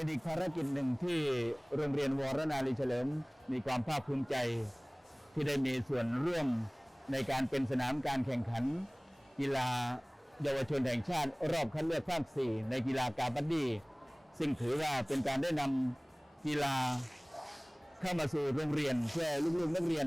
เป็นอีกภารกิจหนึ่งที่โรงเรียนวรนารีเฉลิม มีความภาคภูมิใจ ที่ได้มีส่วนร่วมในการเป็นสนามการแข่งขัน กีฬาเยาวชนแห่งชาติรอบคัดเลือกภาค4ในกีฬากาบัดดี้ซึ่งถือว่าเป็นการได้นำกีฬาเข้ามาสู่โรงเรียนเพื่อลูกๆนักเรียน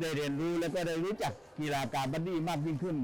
ได้เรียนรู้และก็ได้รู้จักกีฬากาบัดดี้มากยิ่งขึ้น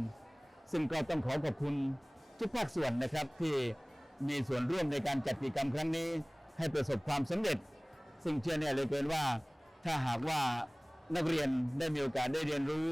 ซึ่งก็ต้องขอขอบคุณทุกภาคส่วนนะครับที่ มีส่วนร่วมในการจัดกิจกรรมครั้งนี้ให้ประสบความสำเร็จ ซึ่งเชื่อแน่เลยเกินว่า ถ้าหากว่านักเรียนได้มีโอกาสได้เรียนรู้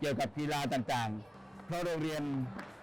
เกี่ยวกับกีฬาต่างๆ เพราะโรงเรียน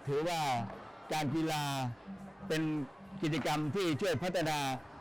ถือว่าการกีฬาเป็นกิจกรรมที่ช่วยพัฒนา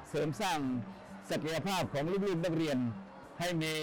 เสริมสร้างศักยภาพของลูกๆนักเรียน ให้มี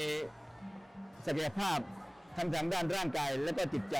ศักยภาพทั้งทางด้านร่างกายและก็จิตใจ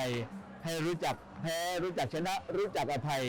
ให้รู้จักแพ้รู้จักชนะรู้จักอภัย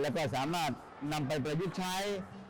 และก็สามารถ นำไปประยุกต์ใช้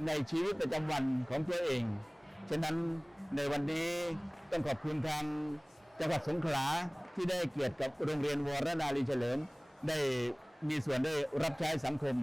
ในชีวิตประจำวันของตัวเอง ฉะนั้นในวันนี้ต้องขอบคุณทางจังหวัดสงขลาที่ได้เกียรติกับโรงเรียนวรนารีเฉลิม ได้มีส่วนได้รับใช้สังคม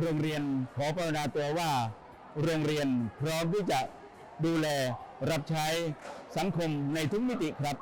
โรงเรียนขอปรณาตัวว่า โรงเรียนพร้อมที่จะดูแลรับใช้สังคมในทุกมิติครับ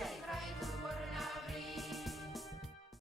สู้